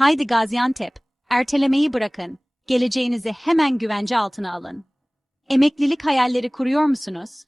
Haydi Gaziantep, ertelemeyi bırakın, geleceğinizi hemen güvence altına alın. Emeklilik hayalleri kuruyor musunuz?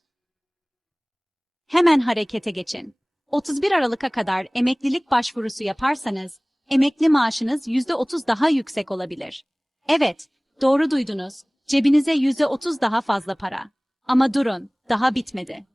Hemen harekete geçin. 31 Aralık'a kadar emeklilik başvurusu yaparsanız, emekli maaşınız %30 daha yüksek olabilir. Evet, doğru duydunuz. Cebinize %30 daha fazla para. Ama durun, daha bitmedi.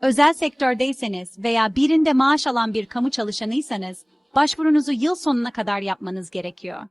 Özel sektördeyseniz veya birinde maaş alan bir kamu çalışanıysanız, başvurunuzu yıl sonuna kadar yapmanız gerekiyor.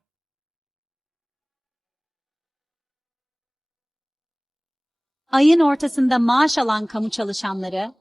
Ayın ortasında maaş alan kamu çalışanları,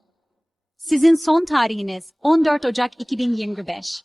sizin son tarihiniz 14 Ocak 2025.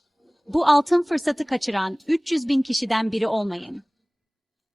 Bu altın fırsatı kaçıran 300 bin kişiden biri olmayın.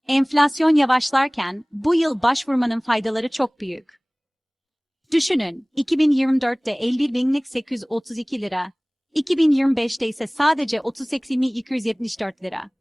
Enflasyon yavaşlarken bu yıl başvurmanın faydaları çok büyük. Düşünün, 2024'te 51 binlik 832 lira, 2025'te ise sadece 38.274 lira.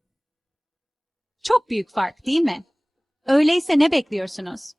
Çok büyük fark değil mi? Öyleyse ne bekliyorsunuz?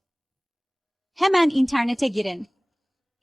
Hemen internete girin.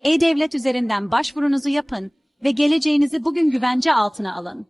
E-Devlet üzerinden başvurunuzu yapın ve geleceğinizi bugün güvence altına alın.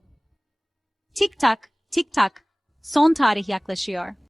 Tik tak, tik tak. Son tarih yaklaşıyor.